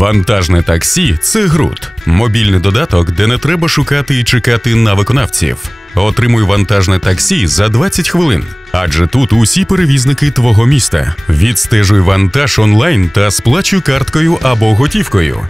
Вантажне таксі це груд, мобільний додаток, де не треба шукати і чекати на виконавців. Отримуй вантажне таксі за 20 хвилин. Адже тут усі перевізники твого міста. Відстежуй вантаж онлайн та сплачуй карткою або готівкою.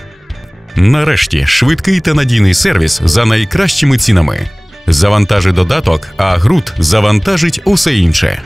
Нарешті швидкий та надійний сервіс за найкращими цінами. Завантажи додаток, а груд завантажить усе інше.